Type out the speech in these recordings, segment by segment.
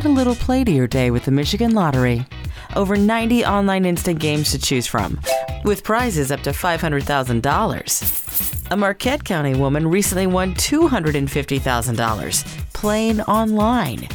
Add a little play to your day with the Michigan Lottery. Over 90 online instant games to choose from, with prizes up to $500,000. A Marquette County woman recently won $250,000 playing online.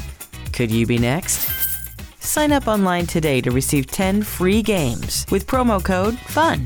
Could you be next? Sign up online today to receive 10 free games with promo code FUN.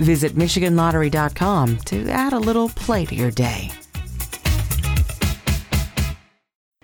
Visit MichiganLottery.com to add a little play to your day.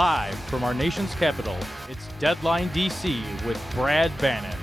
Live from our nation's capital, it's Deadline DC with Brad Bannon.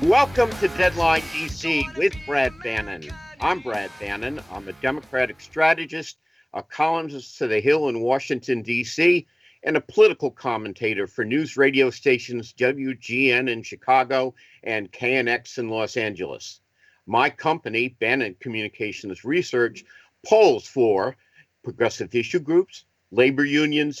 Welcome to Deadline DC with Brad Bannon. I'm Brad Bannon. I'm a Democratic strategist, a columnist to The Hill in Washington, D.C., and a political commentator for news radio stations WGN in Chicago and KNX in Los Angeles. My company, Bannon Communications Research, polls for progressive issue groups, labor unions,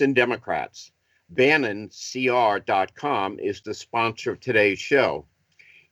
and Democrats. BannonCR.com is the sponsor of today's show.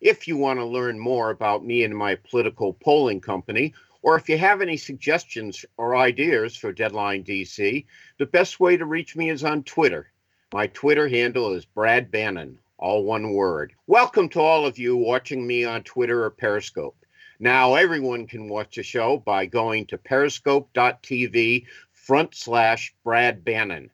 If you want to learn more about me and my political polling company, or if you have any suggestions or ideas for Deadline DC, the best way to reach me is on Twitter. My Twitter handle is Brad Bannon, all one word. Welcome to all of you watching me on Twitter or Periscope. Now everyone can watch the show by going to periscope.tv front slash Brad Bannon.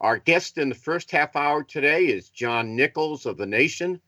Our guest in the first half hour today is John Nichols of The Nation.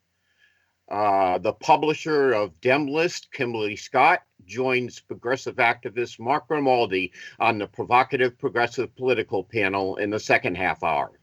Uh, the publisher of Demlist, Kimberly Scott, joins progressive activist Mark Grimaldi on the provocative progressive political panel in the second half hour.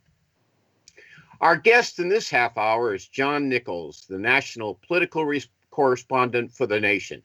Our guest in this half hour is John Nichols, the national political re- correspondent for The Nation,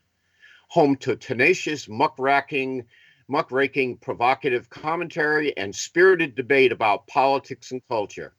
home to tenacious, muckraking, muckraking, provocative commentary, and spirited debate about politics and culture.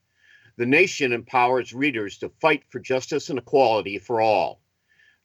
The nation empowers readers to fight for justice and equality for all.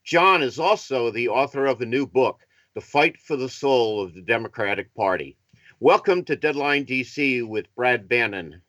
John is also the author of a new book, The Fight for the Soul of the Democratic Party. Welcome to Deadline DC with Brad Bannon.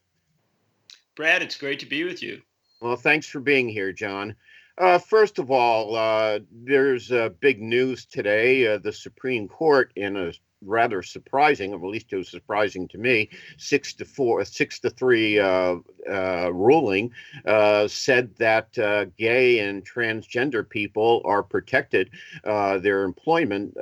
Brad, it's great to be with you. Well, thanks for being here, John. Uh, first of all, uh, there's uh, big news today. Uh, the Supreme Court, in a rather surprising, or at least it was surprising to me, six to four, six to three uh, uh, ruling uh, said that uh, gay and transgender people are protected, uh, their employment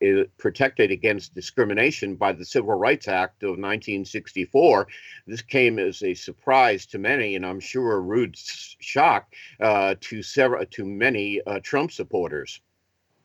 is protected against discrimination by the Civil Rights Act of 1964. This came as a surprise to many, and I'm sure a rude shock to several, to many Trump supporters.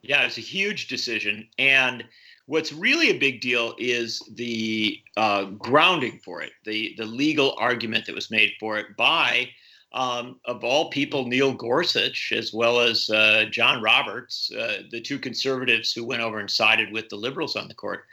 Yeah, it's a huge decision, and What's really a big deal is the uh, grounding for it, the the legal argument that was made for it by, um, of all people, Neil Gorsuch as well as uh, John Roberts, uh, the two conservatives who went over and sided with the liberals on the court,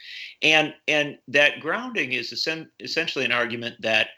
and and that grounding is essentially an argument that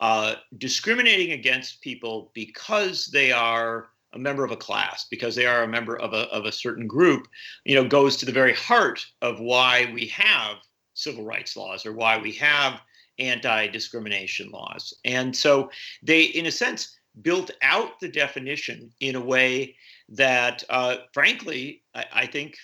uh, discriminating against people because they are a member of a class because they are a member of a, of a certain group you know goes to the very heart of why we have civil rights laws or why we have anti-discrimination laws. And so they in a sense built out the definition in a way that uh, frankly I, I think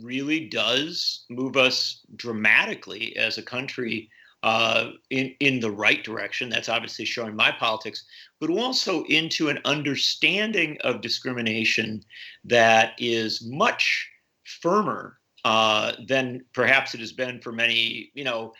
really does move us dramatically as a country uh, in in the right direction. That's obviously showing my politics, but also into an understanding of discrimination that is much firmer uh, than perhaps it has been for many. You know,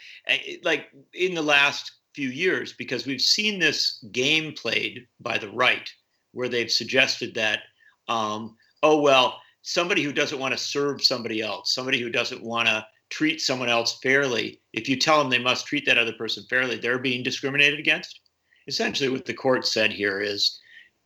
like in the last few years, because we've seen this game played by the right, where they've suggested that, um, oh well, somebody who doesn't want to serve somebody else, somebody who doesn't want to treat someone else fairly, if you tell them they must treat that other person fairly, they're being discriminated against. Essentially, what the court said here is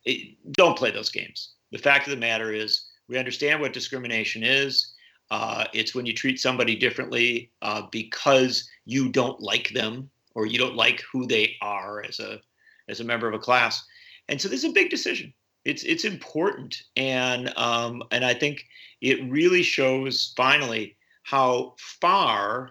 it, don't play those games. The fact of the matter is, we understand what discrimination is. Uh, it's when you treat somebody differently uh, because you don't like them or you don't like who they are as a as a member of a class. And so this is a big decision. It's it's important, and um, and I think it really shows finally how far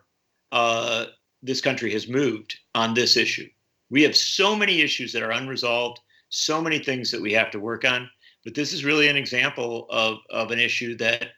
uh, this country has moved on this issue. We have so many issues that are unresolved, so many things that we have to work on. But this is really an example of, of an issue that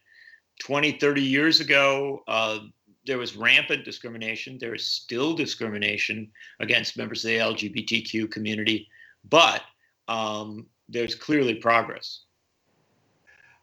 20, 30 years ago, uh, there was rampant discrimination. There is still discrimination against members of the LGBTQ community, but um, there's clearly progress.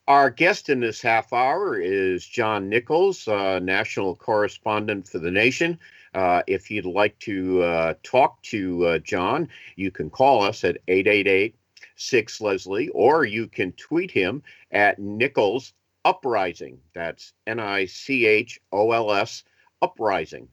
Our guest in this half hour is John Nichols, uh, national correspondent for The Nation. Uh, if you'd like to uh, talk to uh, John, you can call us at 888 6 Leslie, or you can tweet him at Nichols Uprising. That's N I C H O L S Uprising.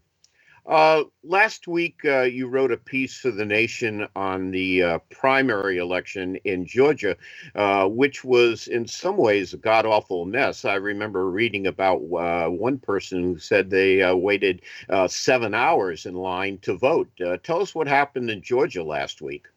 Uh, last week, uh, you wrote a piece for the nation on the uh, primary election in Georgia, uh, which was in some ways a god awful mess. I remember reading about uh, one person who said they waited seven hours in line to vote. tell us what happened in Georgia last week.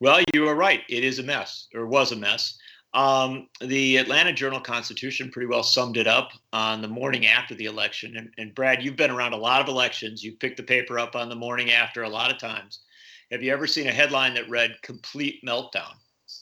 Well, you were right. It is a mess, or was a mess. Um, the Atlanta Journal Constitution pretty well summed it up on the morning after the election. And, and, Brad, you've been around a lot of elections. You've picked the paper up on the morning after a lot of times. Have you ever seen a headline that read "complete meltdown"?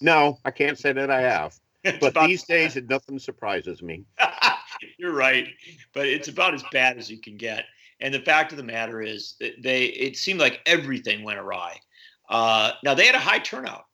No, I can't say that I have. but these days, it, nothing surprises me. You're right, but it's about as bad as you can get. And the fact of the matter is, they it seemed like everything went awry. Uh, now they had a high turnout,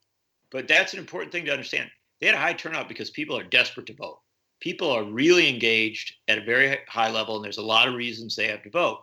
but that's an important thing to understand they had a high turnout because people are desperate to vote. People are really engaged at a very high level, and there's a lot of reasons they have to vote.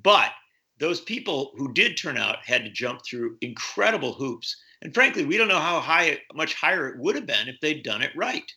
But those people who did turn out had to jump through incredible hoops. And frankly, we don't know how high, much higher it would have been if they'd done it right.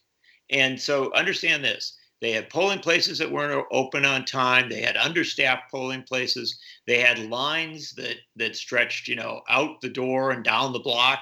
And so understand this. They had polling places that weren't open on time. They had understaffed polling places. They had lines that that stretched, you know, out the door and down the block.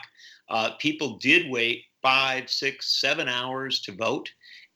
Uh, people did wait five, six, seven hours to vote.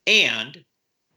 And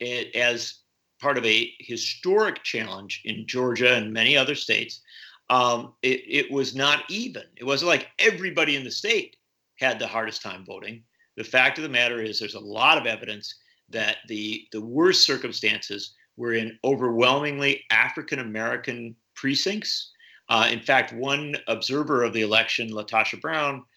it, as part of a historic challenge in Georgia and many other states, um, it, it was not even. It wasn't like everybody in the state had the hardest time voting. The fact of the matter is, there's a lot of evidence that the the worst circumstances were in overwhelmingly African American precincts. Uh, in fact, one observer of the election, LaTosha Brown,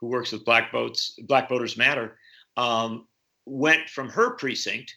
who works with Black Votes, Black Voters Matter, um, went from her precinct,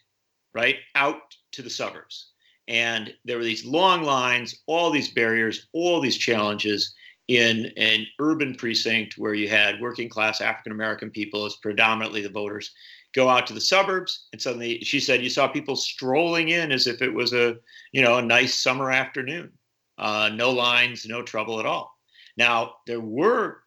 right, out to the suburbs. And there were these long lines, all these barriers, all these challenges in an urban precinct where you had working class African American people as predominantly the voters go out to the suburbs and suddenly she said you saw people strolling in as if it was a you know a nice summer afternoon uh, no lines no trouble at all now there were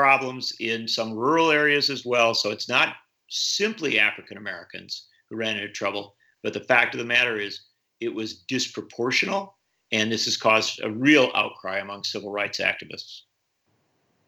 problems in some rural areas as well. So it's not simply African Americans who ran into trouble, but the fact of the matter is it was disproportional, and this has caused a real outcry among civil rights activists.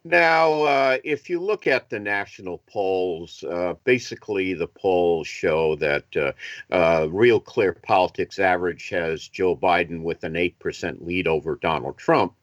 Now, uh, if you look at the national polls, uh, basically the polls show that uh, uh Real Clear Politics average has Joe Biden with an 8% lead over Donald Trump,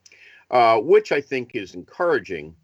uh, which I think is encouraging.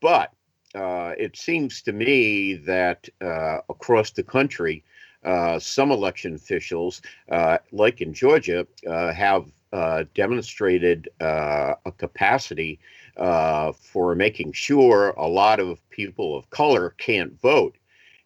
But uh, it seems to me that uh, across the country, uh, some election officials, uh, like in Georgia, uh, have uh, demonstrated a capacity for making sure a lot of people of color can't vote.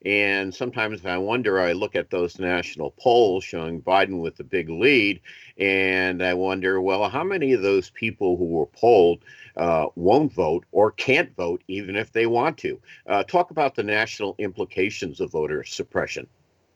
And sometimes I wonder, I look at those national polls showing Biden with a big lead, and I wonder, well, how many of those people who were polled uh, won't vote or can't vote even if they want to? Uh, talk about the national implications of voter suppression.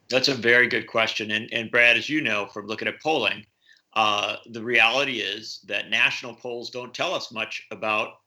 That's a very good question. And, and Brad, as you know from looking at polling, uh, the reality is that national polls don't tell us much about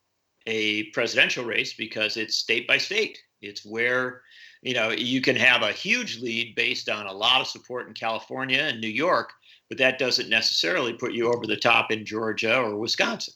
a presidential race because it's state by state. It's where you know, you can have a huge lead based on a lot of support in California and New York, but that doesn't necessarily put you over the top in Georgia or Wisconsin.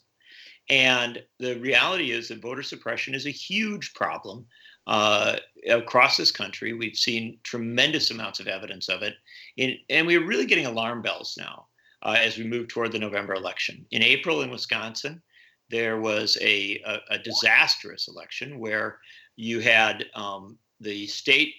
And the reality is that voter suppression is a huge problem uh, across this country. We've seen tremendous amounts of evidence of it. In, and we're really getting alarm bells now uh, as we move toward the November election. In April in Wisconsin, there was a, a, a disastrous election where you had um, the state,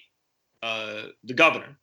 uh, the governor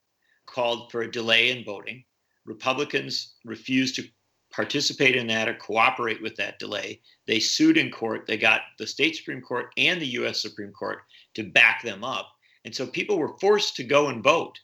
called for a delay in voting. Republicans refused to participate in that or cooperate with that delay. They sued in court. They got the state Supreme Court and the US Supreme Court to back them up. And so people were forced to go and vote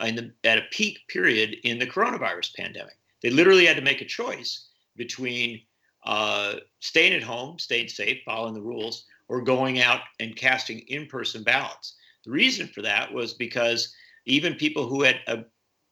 the, at a peak period in the coronavirus pandemic. They literally had to make a choice between uh, staying at home, staying safe, following the rules, or going out and casting in person ballots. The reason for that was because even people who had uh,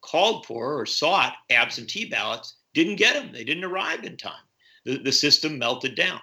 called for or sought absentee ballots didn't get them, they didn't arrive in time. The, the system melted down.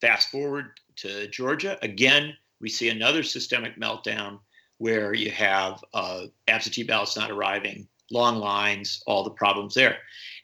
Fast forward to Georgia, again, we see another systemic meltdown where you have uh, absentee ballots not arriving, long lines, all the problems there.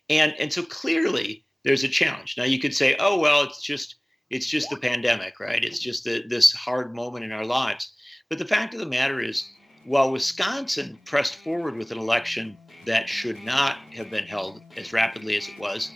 And, and so clearly there's a challenge. Now you could say, oh, well, it's just it's just the pandemic, right? It's just the, this hard moment in our lives. But the fact of the matter is, while Wisconsin pressed forward with an election that should not have been held as rapidly as it was,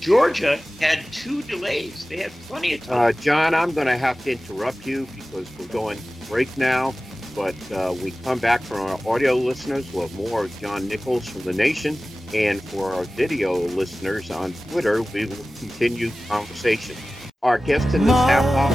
Georgia had two delays. They had plenty of time. Uh, John, I'm going to have to interrupt you because we're going to break now. But uh, we come back for our audio listeners. We'll have more of John Nichols from The Nation. And for our video listeners on Twitter, we will continue the conversation. Our guest in this half hour,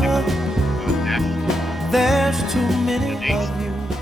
John There's too many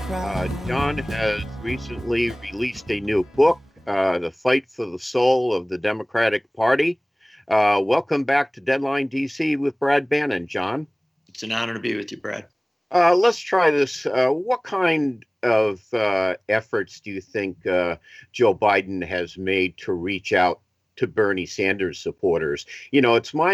uh, John has recently released a new book, uh, The Fight for the Soul of the Democratic Party. Uh, welcome back to Deadline DC with Brad Bannon, John. It's an honor to be with you, Brad. Uh, let's try this. Uh, what kind of uh, efforts do you think uh, Joe Biden has made to reach out to Bernie Sanders supporters. You know, it's my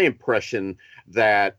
impression that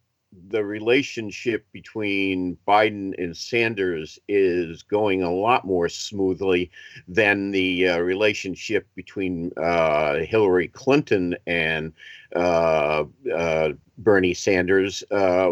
the relationship between Biden and Sanders is going a lot more smoothly than the uh, relationship between uh, Hillary Clinton and uh, uh Bernie Sanders. Uh,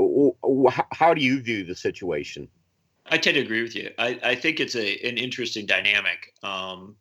how do you view the situation? I tend to agree with you. I, I think it's a an interesting dynamic. Um,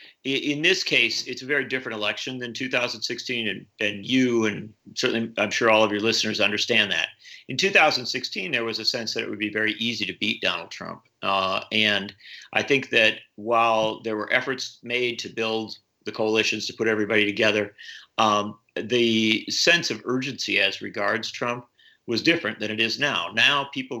in this case, it's a very different election than 2016, and, and you and certainly I'm sure all of your listeners understand that. In 2016, there was a sense that it would be very easy to beat Donald Trump, uh, and I think that while there were efforts made to build the coalitions to put everybody together, um, the sense of urgency as regards Trump was different than it is now. Now people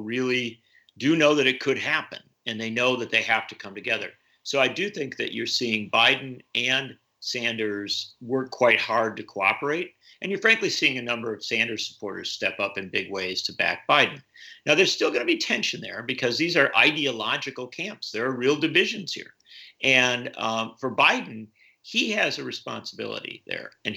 really do know that it could happen, and they know that they have to come together. So I do think that you're seeing Biden and Sanders work quite hard to cooperate. And you're frankly seeing a number of Sanders supporters step up in big ways to back Biden. Now, there's still going to be tension there because these are ideological camps. There are real divisions here. And um, for Biden, he has a responsibility there. And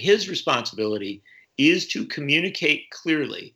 his responsibility is to communicate clearly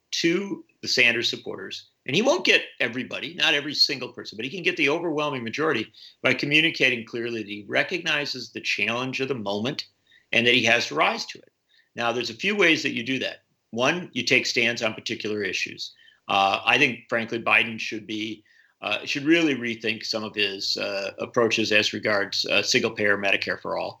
to the Sanders supporters and he won't get everybody, not every single person, but he can get the overwhelming majority by communicating clearly that he recognizes the challenge of the moment and that he has to rise to it. Now, there's a few ways that you do that. One, you take stands on particular issues. Uh, I think, frankly, Biden should be uh, should really rethink some of his uh, approaches as regards uh, single payer Medicare for all.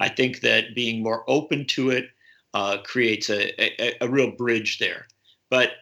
I think that being more open to it uh, creates a, a, a real bridge there. But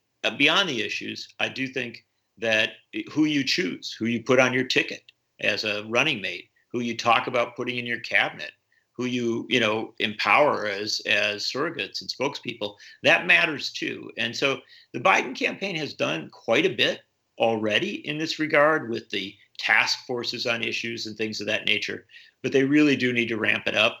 beyond the issues, I do think that who you choose, who you put on your ticket as a running mate, who you talk about putting in your cabinet, who you you know empower as as surrogates and spokespeople, that matters too. And so the Biden campaign has done quite a bit already in this regard with the task forces on issues and things of that nature. But they really do need to ramp it up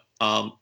um,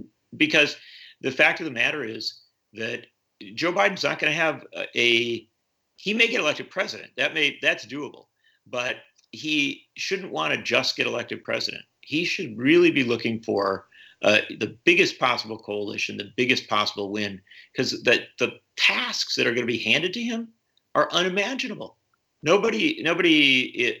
because the fact of the matter is that Joe Biden's not going to have a he may get elected president. That may that's doable, but he shouldn't want to just get elected president. He should really be looking for uh, the biggest possible coalition, the biggest possible win, because that the tasks that are going to be handed to him are unimaginable. Nobody, nobody,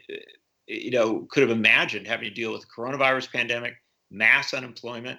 you know, could have imagined having to deal with the coronavirus pandemic, mass unemployment,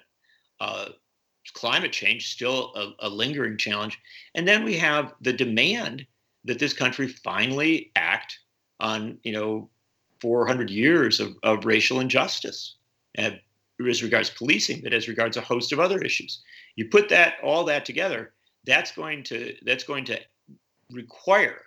uh, climate change still a, a lingering challenge. And then we have the demand that this country finally act on, you know, 400 years of, of racial injustice as regards policing, but as regards a host of other issues. You put that all that together, that's going to that's going to require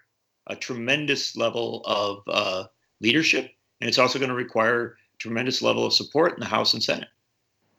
a tremendous level of uh, leadership, and it's also going to require tremendous level of support in the House and Senate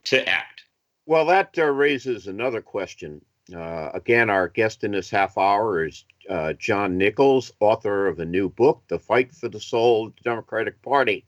to act. Well, that uh, raises another question. Uh, again, our guest in this half hour is uh, John Nichols, author of a new book, The Fight for the Soul of the Democratic Party.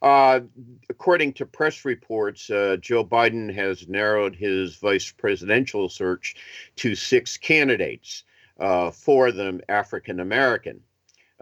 Uh, according to press reports, uh, Joe Biden has narrowed his vice presidential search to six candidates, uh, four of them African American.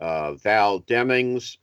Val Demings,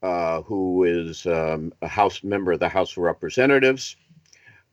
who is um, a House member of the House of Representatives,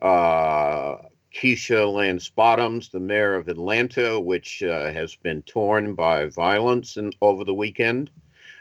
Keisha Lance Bottoms, the mayor of Atlanta, which uh, has been torn by violence in, over the weekend.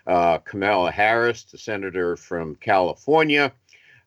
Uh, Kamala Harris, the senator from California.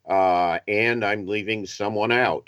Uh, and I'm leaving someone out.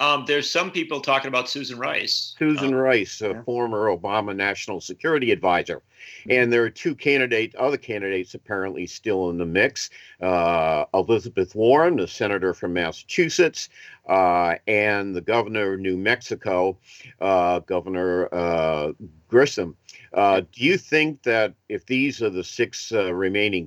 Um, there's some people talking about Susan Rice. Susan um, Rice, a yeah. former Obama national security advisor. And there are two candidates, other candidates apparently still in the mix. Uh, Elizabeth Warren, the senator from Massachusetts, uh, and the governor of New Mexico, uh, Governor uh, Grisham. Uh, do you think that if these are the six uh, remaining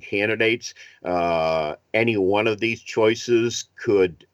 candidates, any one of these choices could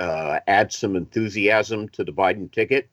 uh, add some enthusiasm to the Biden ticket?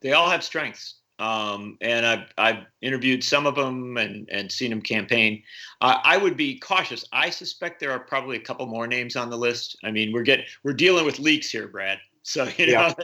They all have strengths. Um, and I've, I've interviewed some of them and, and seen them campaign. Uh, I would be cautious. I suspect there are probably a couple more names on the list. I mean, we're getting we're dealing with leaks here, Brad. So you know, yeah.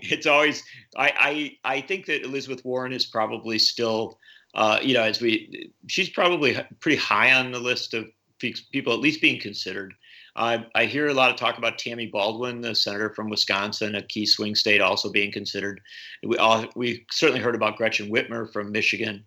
it's always. I, I I think that Elizabeth Warren is probably still, uh, you know, as we, she's probably pretty high on the list of people at least being considered. I, I hear a lot of talk about Tammy Baldwin, the senator from Wisconsin, a key swing state, also being considered. We all, we certainly heard about Gretchen Whitmer from Michigan,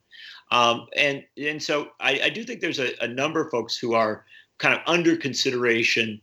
um, and and so I, I do think there's a, a number of folks who are kind of under consideration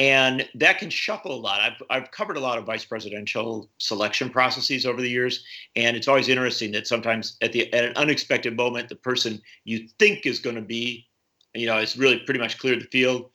and that can shuffle a lot. I've, I've covered a lot of vice presidential selection processes over the years, and it's always interesting that sometimes at the at an unexpected moment, the person you think is going to be, you know, it's really pretty much cleared the field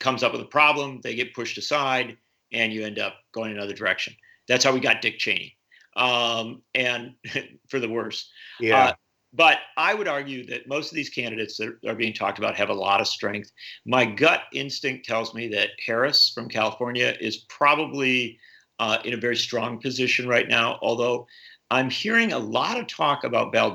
comes up with a problem, they get pushed aside, and you end up going another direction. That's how we got Dick Cheney, um, and for the worse. Yeah. Uh, but I would argue that most of these candidates that are being talked about have a lot of strength. My gut instinct tells me that Harris from California is probably uh, in a very strong position right now, although I'm hearing a lot of talk about Val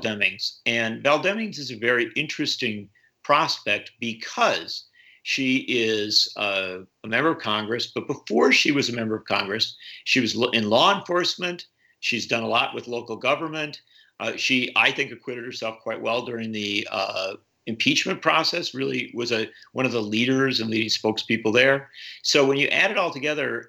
Demings. And Val Demings is a very interesting prospect because she is uh, a member of Congress, but before she was a member of Congress, she was in law enforcement. She's done a lot with local government. Uh, she, I think, acquitted herself quite well during the uh, impeachment process. Really was a one of the leaders and leading spokespeople there. So when you add it all together,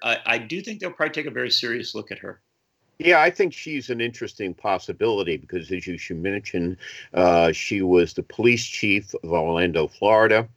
I do think they'll probably take a very serious look at her. Yeah, I think she's an interesting possibility because, as you should mention, uh, she was the police chief of Orlando, Florida.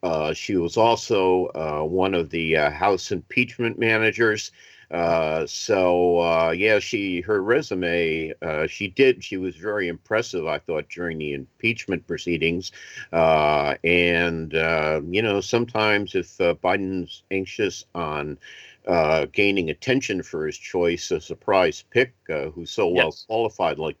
Uh, she was also uh, one of the uh, House impeachment managers. Uh, so uh, yeah, she her resume she did she was very impressive I thought during the impeachment proceedings, and you know sometimes if Biden's anxious on uh, gaining attention for his choice, a surprise pick uh, who's so yes. well qualified like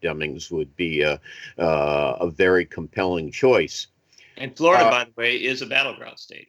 Demings would be a, uh, a very compelling choice. And Florida, uh, by the way, is a battleground state.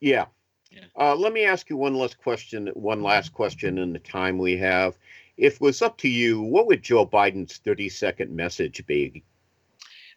Yeah. yeah. Uh, let me ask you one last question. One last question in the time we have. If it was up to you, what would Joe Biden's 30 second message be?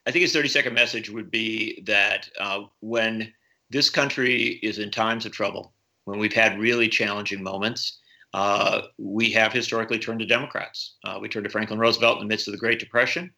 I think his 30 second message would be that uh, when this country is in times of trouble, when we've had really challenging moments, uh, we have historically turned to Democrats. Uh, we turned to Franklin Roosevelt in the midst of the Great Depression.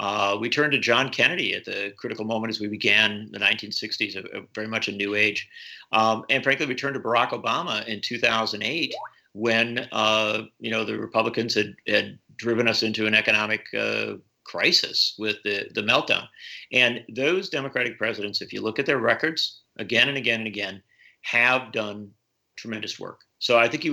Uh, we turned to John Kennedy at the critical moment as we began the 1960s, a, a very much a new age. Um, and frankly, we turned to Barack Obama in 2008 when uh, you know the Republicans had, had driven us into an economic uh, crisis with the, the meltdown. And those Democratic presidents, if you look at their records again and again and again, have done tremendous work. So I think you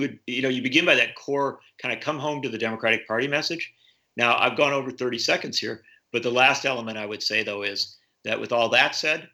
would, you know, you begin by that core kind of come home to the Democratic Party message. Now I've gone over 30 seconds here, but the last element I would say, though, is that with all that said,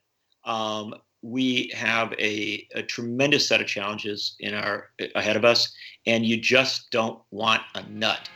um, we have a, a, tremendous set of challenges in our ahead of us, and you just don't want a nut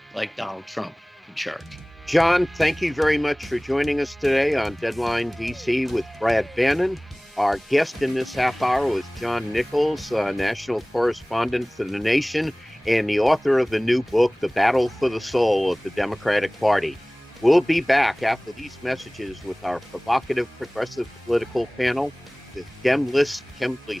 like Donald Trump in charge. John, thank you very much for joining us today on Deadline DC with Brad Bannon. Our guest in this half hour was John Nichols, uh, national correspondent for The Nation and the author of the new book, The Battle for the Soul of the Democratic Party. We'll be back after these messages with our provocative progressive political panel with Demlist Kimberly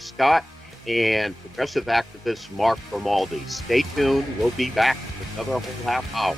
Scott and progressive activist Mark Grimaldi. Stay tuned. We'll be back in another whole half hour.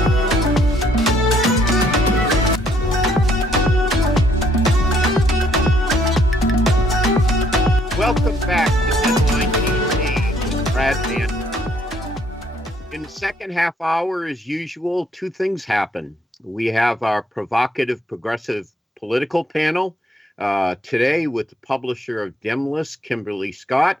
Half hour, as usual, two things happen. We have our provocative progressive political panel uh, today with the publisher of Demlist, Kimberly Scott,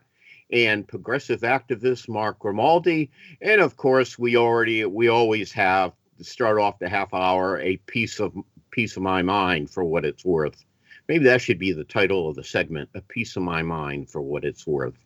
and progressive activist Mark Grimaldi. And of course, we already we always have to start off the half hour a piece of piece of my mind for what it's worth. Maybe that should be the title of the segment, A Piece of My Mind for What It's Worth.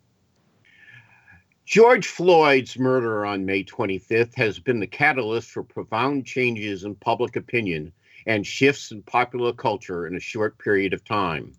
George Floyd's murder on May 25th has been the catalyst for profound changes in public opinion and shifts in popular culture in a short period of time.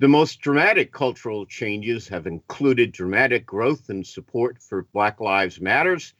The most dramatic cultural changes have included dramatic growth in support for Black Lives Matters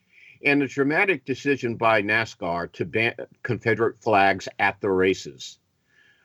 and a dramatic decision by NASCAR to ban Confederate flags at the races.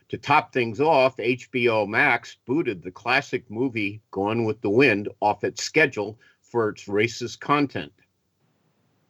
To top things off, HBO Max booted the classic movie Gone with the Wind off its schedule for its racist content.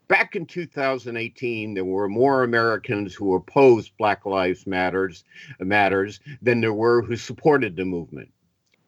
Back in 2018, there were more Americans who opposed Black Lives Matters, Matters than there were who supported the movement.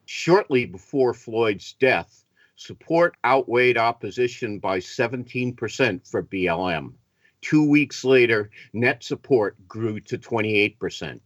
Shortly before Floyd's death, support outweighed opposition by 17% for BLM. Two weeks later, net support grew to 28%.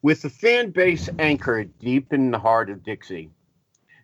With the fan base anchored deep in the heart of Dixie,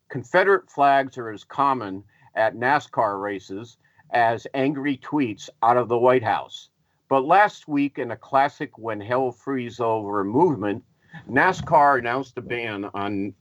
Confederate flags are as common at NASCAR races as angry tweets out of the White House. But last week, in a classic When Hell Freezes Over movement, NASCAR announced a ban on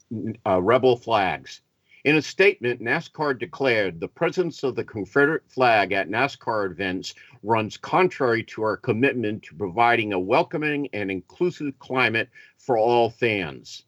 uh, rebel flags. In a statement, NASCAR declared the presence of the Confederate flag at NASCAR events runs contrary to our commitment to providing a welcoming and inclusive climate for all fans.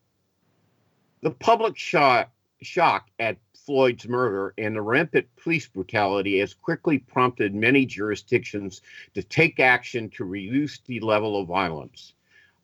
The public shock, shock at Floyd's murder and the rampant police brutality has quickly prompted many jurisdictions to take action to reduce the level of violence.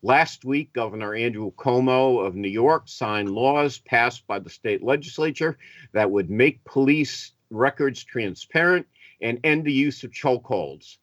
Last week, Governor Andrew Cuomo of New York signed laws passed by the state legislature that would make police records transparent and end the use of chokeholds.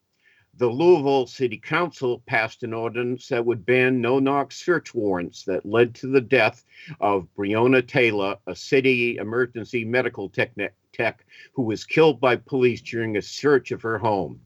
The Louisville City Council passed an ordinance that would ban no knock search warrants that led to the death of Breonna Taylor, a city emergency medical tech, tech who was killed by police during a search of her home.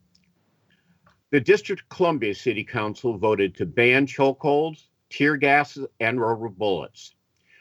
The District of Columbia City Council voted to ban chokeholds, tear gas, and rubber bullets.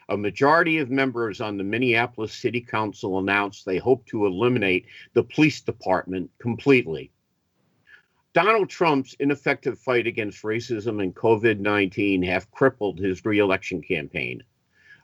A majority of members on the Minneapolis City Council announced they hope to eliminate the police department completely. Donald Trump's ineffective fight against racism and COVID 19 have crippled his reelection campaign.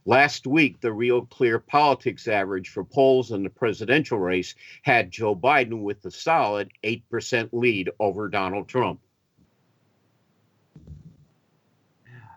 Last week, the Real Clear Politics average for polls in the presidential race had Joe Biden with a solid 8% lead over Donald Trump.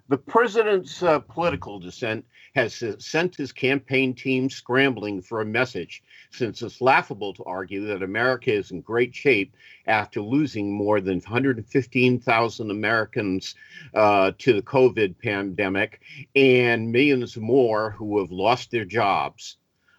The president's uh, political descent has sent his campaign team scrambling for a message, since it's laughable to argue that America is in great shape after losing more than 115,000 Americans uh, to the COVID pandemic and millions more who have lost their jobs.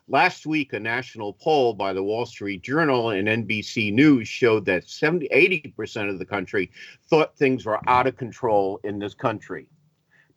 Last week, a national poll by the Wall Street Journal and NBC News showed that 70, 80% of the country thought things were out of control in this country.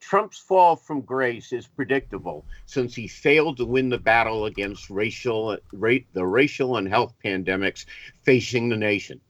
Trump's fall from grace is predictable since he failed to win the battle against racial, ra- the racial and health pandemics facing the nation.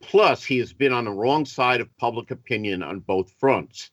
Plus, he has been on the wrong side of public opinion on both fronts.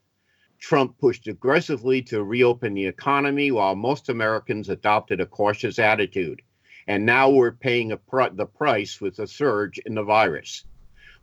Trump pushed aggressively to reopen the economy while most Americans adopted a cautious attitude. And now we're paying pr- the price with a surge in the virus.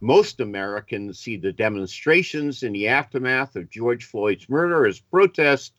Most Americans see the demonstrations in the aftermath of George Floyd's murder as protests,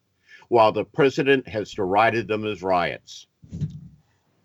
while the president has derided them as riots.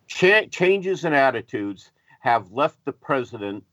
Ch- changes in attitudes have left the president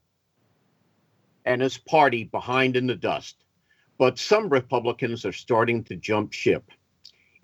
and his party behind in the dust, but some Republicans are starting to jump ship.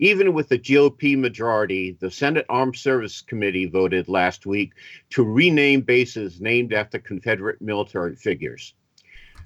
Even with the GOP majority, the Senate Armed Service Committee voted last week to rename bases named after Confederate military figures.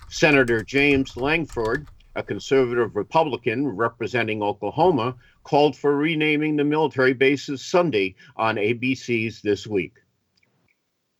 Senator James Lankford, a conservative Republican representing Oklahoma, called for renaming the military bases Sunday on ABC's This Week.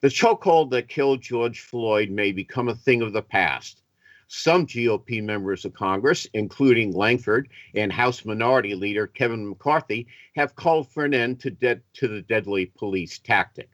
The chokehold that killed George Floyd may become a thing of the past. Some GOP members of Congress, including Lankford and House Minority Leader Kevin McCarthy, have called for an end to, de- to the deadly police tactic.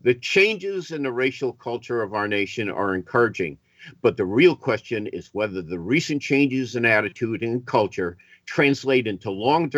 The changes in the racial culture of our nation are encouraging, but the real question is whether the recent changes in attitude and culture translate into long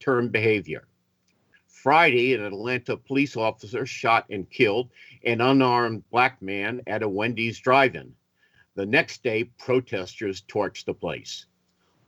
term behavior. Friday, an Atlanta police officer shot and killed an unarmed black man at a Wendy's drive in. The next day, protesters torched the place.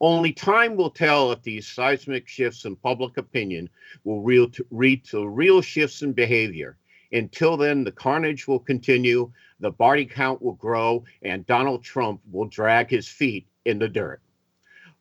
Only time will tell if these seismic shifts in public opinion will lead to real shifts in behavior. Until then, the carnage will continue, the body count will grow, and Donald Trump will drag his feet in the dirt.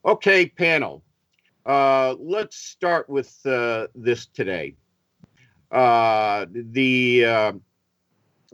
Okay, panel, uh, let's start with uh, this today. Uh, the uh,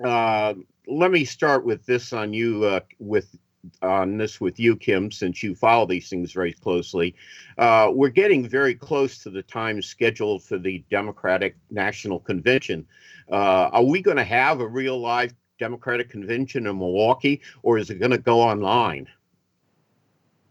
uh, let me start with this on you uh, with on this with you, Kim, since you follow these things very closely. Uh, we're getting very close to the time scheduled for the Democratic National Convention. Uh, are we going to have a real live Democratic convention in Milwaukee, or is it going to go online?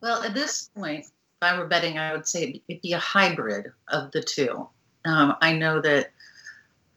Well, at this point, if I were betting, I would say it'd be a hybrid of the two. Um, I know that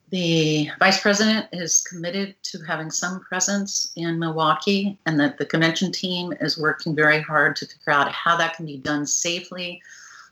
the vice president is committed to having some presence in Milwaukee, and that the convention team is working very hard to figure out how that can be done safely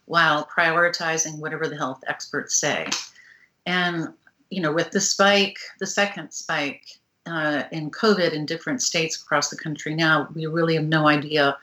while prioritizing whatever the health experts say. And, you know, with the spike, the second spike uh, in COVID in different states across the country now, we really have no idea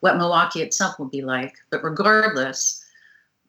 what Milwaukee itself will be like. But regardless,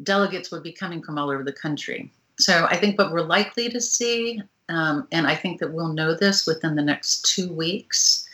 delegates would be coming from all over the country. So I think what we're likely to see, um, and I think that we'll know this within the next two weeks,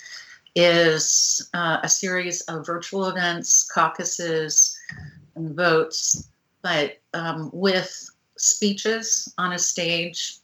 is uh, a series of virtual events, caucuses, and votes, but um, with speeches on a stage,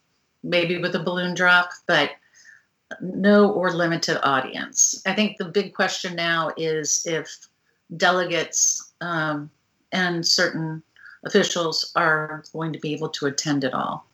maybe with a balloon drop, but no or limited audience. I think the big question now is if delegates um, and certain officials are going to be able to attend it all.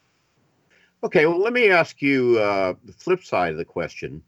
Okay, well, let me ask you uh, the flip side of the question.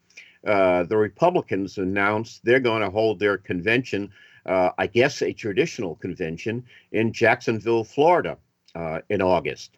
Uh, the Republicans announced they're going to hold their convention, uh, I guess a traditional convention, in Jacksonville, Florida uh, in August.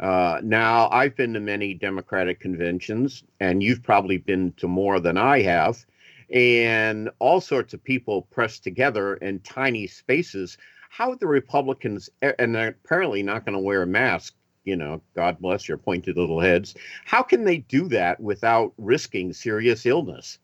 Uh, now, I've been to many Democratic conventions, and you've probably been to more than I have, and all sorts of people pressed together in tiny spaces how the Republicans, and they're apparently not going to wear a mask, you know, God bless your pointed little heads, how can they do that without risking serious illness?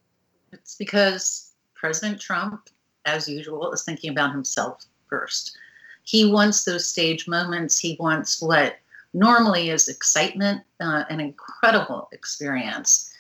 It's because President Trump, as usual, is thinking about himself first. He wants those stage moments. He wants what normally is excitement, uh, an incredible experience,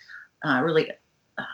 uh, really uh,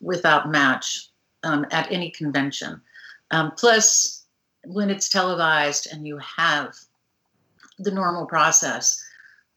without match um, at any convention. Um, plus, when it's televised and you have the normal process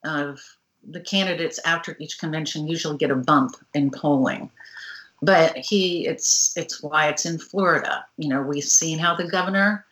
of the candidates after each convention usually get a bump in polling. But he it's it's why it's in florida. You know we've seen how the governor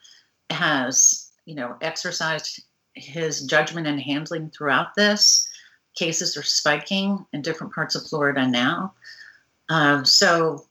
has you know exercised his judgment and handling throughout this. Cases are spiking in different parts of florida now. Um, so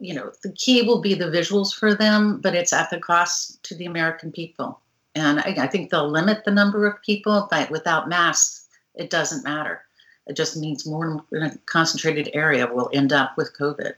you know, the key will be the visuals for them, but it's at the cost to the American people. And I, I think they'll limit the number of people, but without masks, it doesn't matter. It just means more concentrated area will end up with COVID.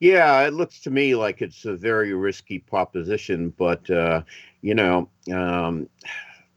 Yeah, it looks to me like it's a very risky proposition, but uh, you know, um,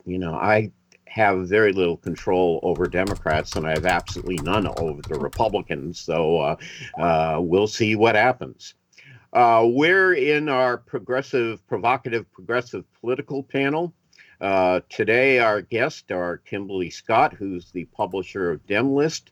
you know, I have very little control over Democrats, and I have absolutely none over the Republicans. So uh, uh, we'll see what happens. Uh, we're in our progressive, provocative, progressive political panel. Uh, today, our guests are Kimberly Scott, who's the publisher of Demlist.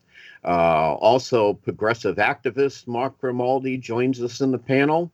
Uh, also, progressive activist Mark Grimaldi joins us in the panel.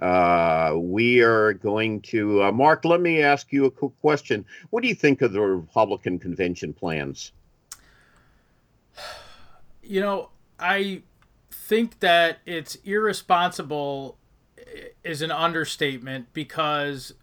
Uh, we are going to, uh, Mark, let me ask you a quick question. What do you think of the Republican convention plans? You know, I think that it's irresponsible is an understatement because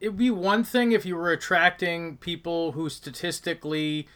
it'd be one thing if you were attracting people who statistically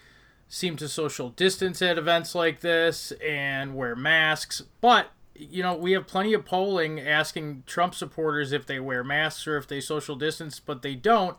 seem to social distance at events like this and wear masks, but you know, we have plenty of polling asking Trump supporters if they wear masks or if they social distance, but they don't.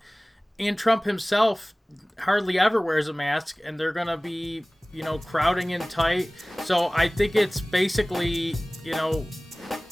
And Trump himself hardly ever wears a mask, and they're going to be, you know, crowding in tight. So I think it's basically, you know,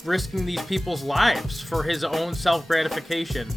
risking these people's lives for his own self gratification.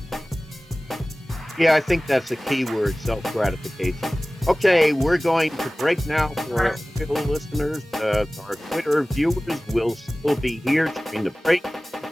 Yeah, I think that's a key word self gratification. Okay, we're going to break now for our listeners. Uh, our Twitter viewers will still be here during the break,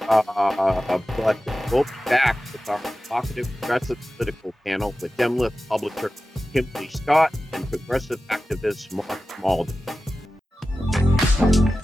uh, but we'll be back with our provocative progressive political panel with Demlist publisher Kimberly Scott and progressive activist Mark Grimaldi.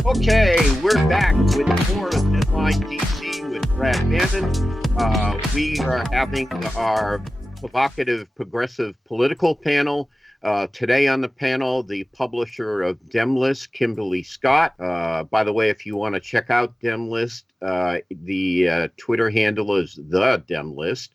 Okay, we're back with more of Deadline DC with Brad Bannon. Uh, we are having our provocative progressive political panel. Uh, today on the panel, the publisher of Demlist, Kimberly Scott. Uh, by the way, if you want to check out Demlist, uh, the uh, Twitter handle is the Demlist.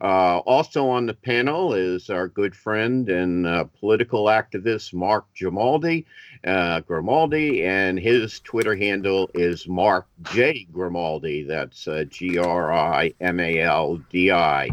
Uh, also on the panel is our good friend and uh, political activist Mark Grimaldi, Grimaldi, and his Twitter handle is Mark J. Grimaldi. That's G R I M A L D I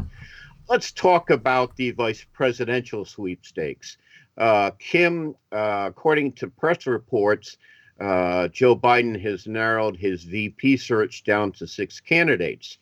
let's talk about the vice presidential sweepstakes. Uh, Kim, uh, according to press reports, uh, Joe Biden has narrowed his VP search down to six candidates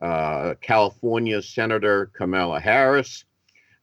uh, California Senator Kamala Harris,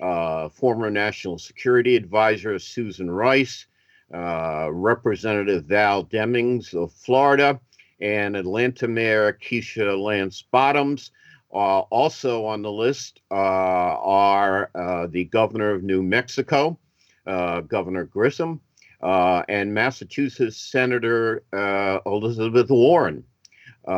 uh, former National Security Advisor Susan Rice, uh, Representative Val Demings of Florida, and Atlanta Mayor Keisha Lance Bottoms. Uh, also on the list uh, are uh, the governor of New Mexico, uh, Governor Grisham, uh, and Massachusetts Senator uh, Elizabeth Warren.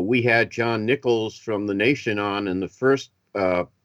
we had John Nichols from The Nation on in the first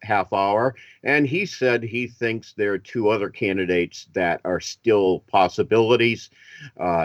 half hour, and he said he thinks there are two other candidates that are still possibilities.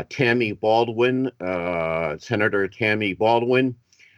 Tammy Baldwin, Senator Tammy Baldwin,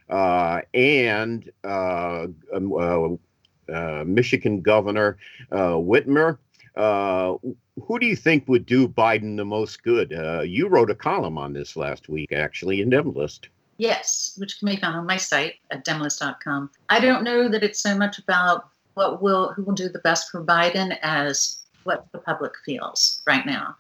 uh, and uh, um, uh, uh, Michigan Governor Whitmer. who do you think would do Biden the most good? you wrote a column on this last week, actually, in Demlist. Yes, which can be found on my site at demlist.com. I don't know that it's so much about what will who will do the best for Biden as what the public feels right now.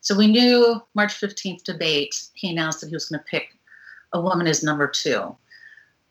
So we knew March 15th debate, he announced that he was going to pick a woman as number two.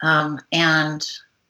Um, and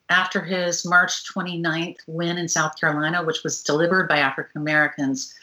after his March 29th win in South Carolina, which was delivered by African Americans,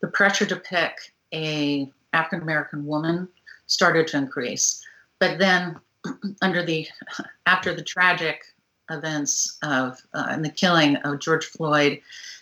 the pressure to pick a African American woman started to increase. But then, under the after the tragic events of uh, and the killing of George Floyd,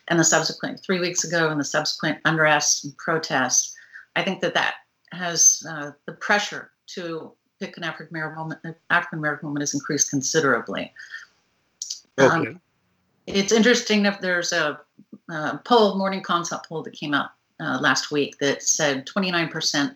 and the subsequent three weeks ago, and the subsequent unrest and protests, I think that that has uh, the pressure to pick an African American woman, African American woman has increased considerably. Okay. Um, it's interesting if there's a, a, poll, morning consult poll that came out uh, last week that said 29%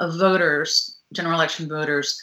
of voters, general election voters,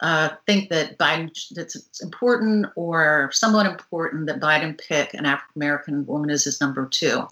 uh, think that Biden that's it's important or somewhat important that Biden pick an African American woman as his number two.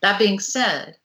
That being said,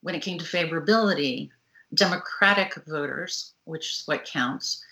when it came to favorability, Democratic voters, which is what counts,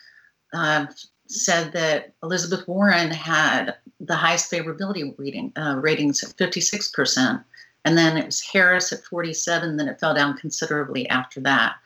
uh, said that Elizabeth Warren had the highest favorability reading, uh, ratings at 56%. And then it was Harris at 47, then it fell down considerably after that.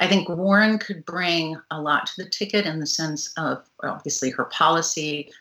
I think Warren could bring a lot to the ticket in the sense of obviously her policy,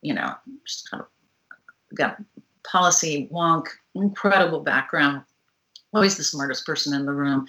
you know, just kind of got policy wonk, incredible background always the smartest person in the room,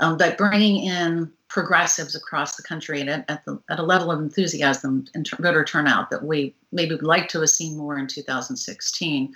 um, but bringing in progressives across the country at, at, the, at a level of enthusiasm and voter turnout that we maybe would like to have seen more in 2016.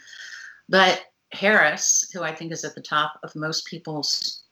But Harris, who I think is at the top of most people's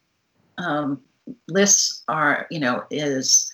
um, lists, are you know is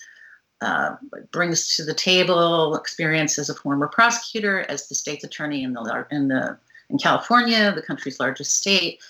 uh, brings to the table experience as a former prosecutor, as the state's attorney in the in the in California, the country's largest state,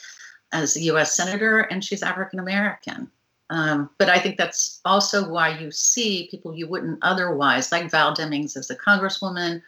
as a U.S. senator, and she's African American. Um, but I think that's also why you see people you wouldn't otherwise, like Val Demings as a congresswoman,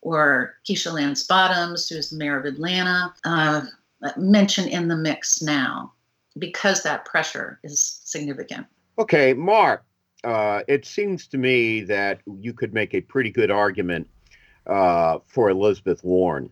or Keisha Lance Bottoms, who's the mayor of Atlanta, uh, mentioned in the mix now because that pressure is significant. Okay, Mark, uh, it seems to me that you could make a pretty good argument uh, for Elizabeth Warren.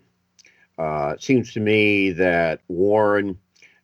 Uh, it seems to me that Warren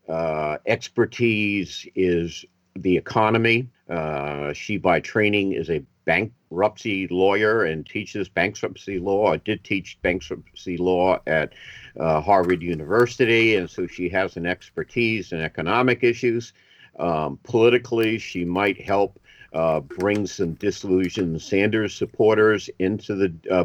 uh, expertise is the economy. Uh, she, by training, is a bankruptcy lawyer and teaches bankruptcy law. I did teach bankruptcy law at uh, Harvard University, and so she has an expertise in economic issues. Um, politically, she might help uh, bring some disillusioned Sanders supporters into the uh,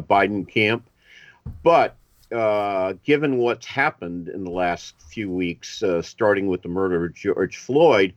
Biden camp. But uh, given what's happened in the last few weeks, uh, starting with the murder of George Floyd,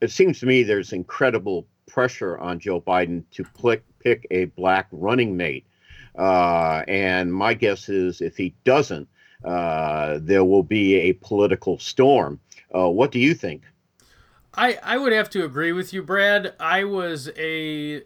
it seems to me there's incredible pressure on Joe Biden to pick, pick a black running mate. Uh, and my guess is if he doesn't, uh, there will be a political storm. Uh, what do you think? I, I would have to agree with you, Brad. I was a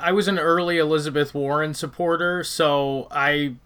I was an early Elizabeth Warren supporter, so I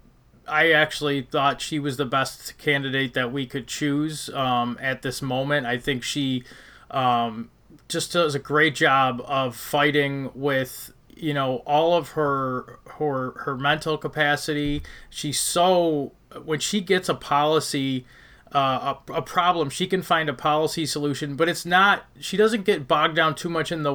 I actually thought she was the best candidate that we could choose um, at this moment. I think she um, just does a great job of fighting with you know all of her her her mental capacity. She's so when she gets a policy. Uh, a, a problem she can find a policy solution but it's not she doesn't get bogged down too much in the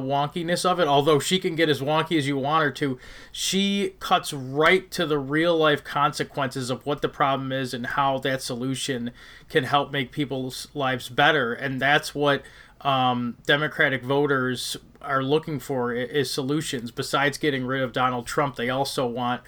wonkiness of it although she can get as wonky as you want her to she cuts right to the real life consequences of what the problem is and how that solution can help make people's lives better and that's what um, Democratic voters are looking for is solutions. Besides getting rid of Donald Trump, they also want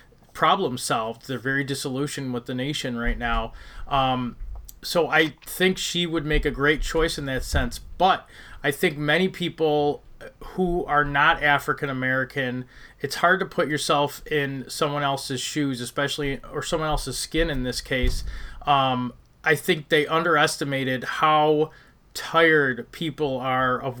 problems solved. They're very disillusioned with the nation right now. Um, so I think she would make a great choice in that sense. But I think many people who are not African American, it's hard to put yourself in someone else's shoes, especially or someone else's skin in this case. Um, I think they underestimated how tired people are of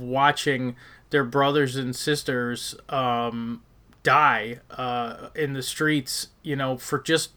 watching their brothers and sisters um, die uh, in the streets, you know, for just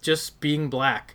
just being black.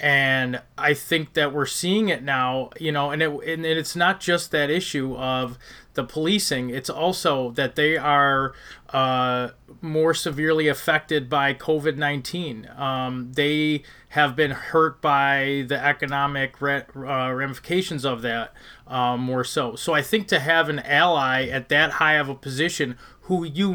And I think that we're seeing it now, you know, and it and it's not just that issue of the policing. It's also that they are uh, more severely affected by COVID 19. Um, they have been hurt by the economic uh, ramifications of that um, more so. So I think to have an ally at that high of a position who you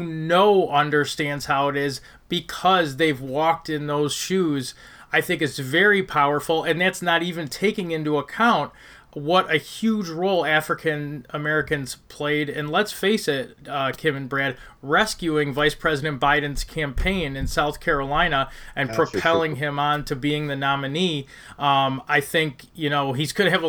know understands how it is because they've walked in those shoes. I think is very powerful, and that's not even taking into account what a huge role African Americans played, and let's face it, uh, Kim and Brad, rescuing Vice President Biden's campaign in South Carolina and That's propelling him on to being the nominee. Um, I think you know he's going to have a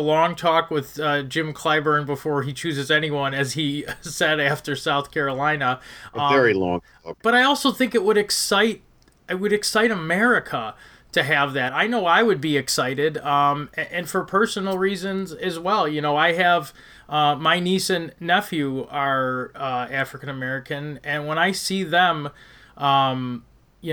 long talk with uh, Jim Clyburn before he chooses anyone, as he said after South Carolina. Um, a very long. Talk. But I also think it would excite. It would excite America to have that. I know I would be excited, um, and for personal reasons as well. You know, I have uh, my niece and nephew are uh, African American, and when I see them, um, you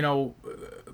know,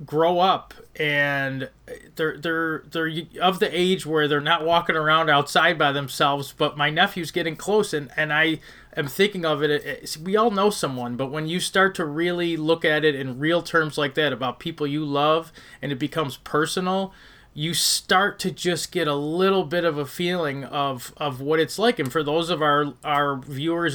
grow up and they're they're they're of the age where they're not walking around outside by themselves. But my nephew's getting close, and and I am thinking of it. We all know someone, but when you start to really look at it in real terms like that about people you love, and it becomes personal, you start to just get a little bit of a feeling of of what it's like. And for those of our our viewers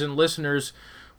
and listeners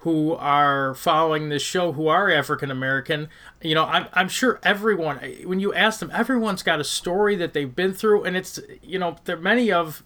who are following this show who are African American, you know, I'm, I'm sure everyone, when you ask them, everyone's got a story that they've been through, and it's, you know, there many of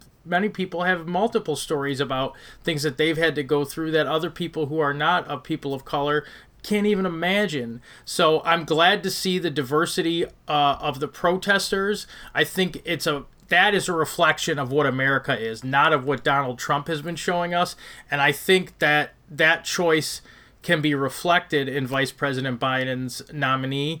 many people have multiple stories about things that they've had to go through that other people who are not of people of color can't even imagine. So I'm glad to see the diversity uh, of the protesters. I think it's a that is a reflection of what America is, not of what Donald Trump has been showing us. And I think that that choice can be reflected in Vice President Biden's nominee.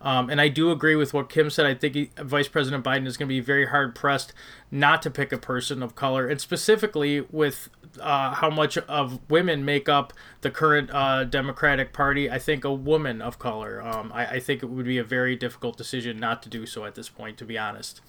Um, and I do agree with what Kim said. I think he, Vice President Biden is going to be very hard pressed not to pick a person of color, and specifically with uh, how much of women make up the current uh, Democratic Party. I think a woman of color. Um, I, I think it would be a very difficult decision not to do so at this point, to be honest.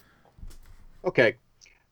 Okay.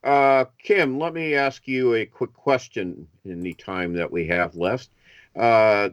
Uh, Kim, let me ask you a quick question in the time that we have left. Uh,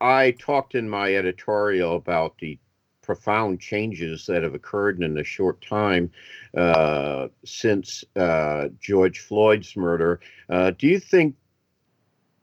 I talked in my editorial about the profound changes that have occurred in a short time uh, since uh, George Floyd's murder. Uh, do you think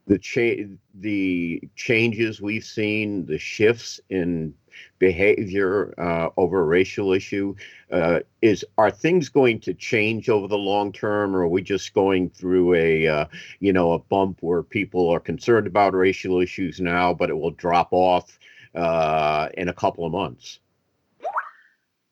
the cha- the changes we've seen, the shifts in behavior uh, over a racial issue, uh, is are things going to change over the long term, or are we just going through a uh, you know a bump where people are concerned about racial issues now, but it will drop off uh, in a couple of months?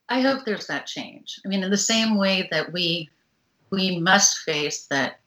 I hope there's that change. I mean, in the same way that we we must face that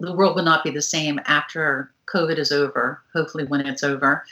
the world will not be the same after COVID is over. Hopefully, when it's over,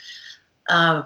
uh,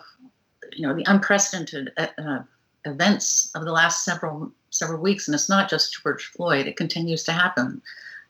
you know, the unprecedented uh, uh, events of the last several several weeks, and it's not just George Floyd. It continues to happen.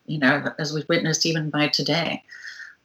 You know, as we've witnessed even by today,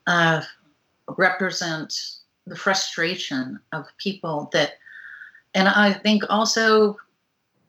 uh, represent the frustration of people that, and I think also,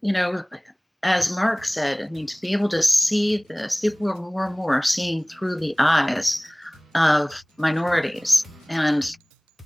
you know, as Mark said, I mean, to be able to see this, people are more and more seeing through the eyes of minorities. And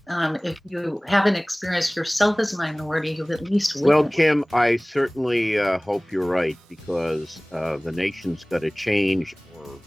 um, if you haven't experienced yourself as a minority, you've at least witnessed. Well, Kim, I certainly uh, hope you're right because uh, the nation's got to change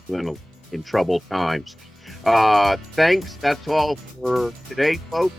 or in, in troubled times. Uh, thanks. That's all for today, folks.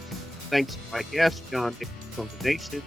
Thanks to my guest, John Nichols from the Nation.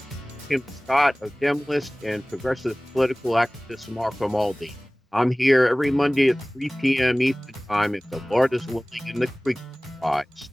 Kim Scott of Demlist and progressive political activist Mark Grimaldi. I'm here every Monday at 3 p.m. Eastern Time if the Lord is willing and the creek rise.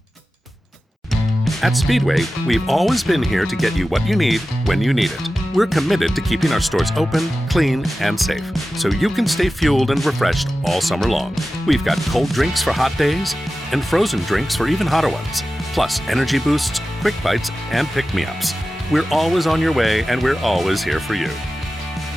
At Speedway, we've always been here to get you what you need when you need it. We're committed to keeping our stores open, clean, and safe, so you can stay fueled and refreshed all summer long. We've got cold drinks for hot days and frozen drinks for even hotter ones, plus energy boosts, quick bites, and pick me ups. We're always on your way and we're always here for you.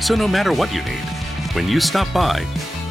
So no matter what you need, when you stop by,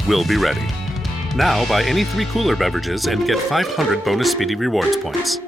we'll be ready. Now buy any three cooler beverages and get 500 bonus Speedy Rewards points.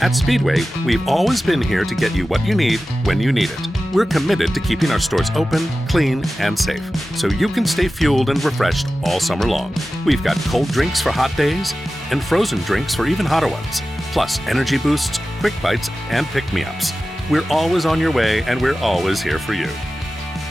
At Speedway, we've always been here to get you what you need when you need it. We're committed to keeping our stores open, clean, and safe, so you can stay fueled and refreshed all summer long. We've got cold drinks for hot days and frozen drinks for even hotter ones, plus energy boosts, quick bites, and pick me ups. We're always on your way and we're always here for you.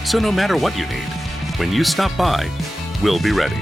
So no matter what you need, when you stop by, we'll be ready.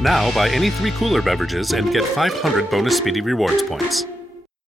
Now buy any three cooler beverages and get 500 bonus Speedy Rewards points.